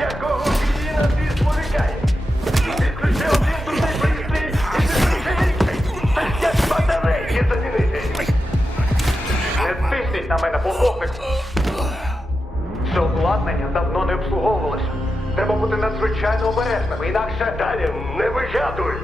Якого хріна ти спотикає? Відключи один дурний замінити. Не тисніть на мене по опику. Обладнання давно не обслуговувалося. Треба бути надзвичайно обережними, інакше далі не вигадуй.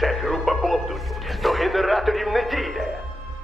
Це група повдурів. До генераторів не дійде.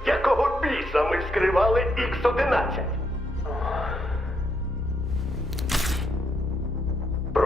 Якого біса ми скривали Х-11?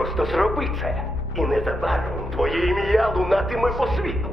Просто зроби це. І незабаром твоє ім'я лунатиме по світу.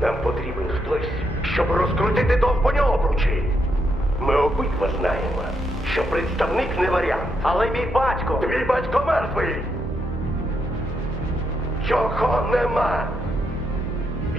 Нам потрібен хтось, щоб розкрутити довбані обручі. Ми обидва знаємо, що представник не варіант. Але мій батько. Твій батько мертвий. Його нема.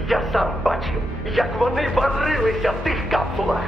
Я сам бачив, як вони варилися в тих капсулах.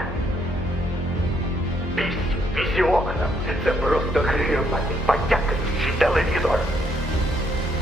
Вісі, вісі окна. Це просто грибаний,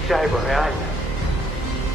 чайбу, реально.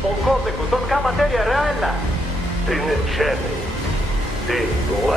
Полковнику, тонка матерія реальна. Ти не вчений. Ти була.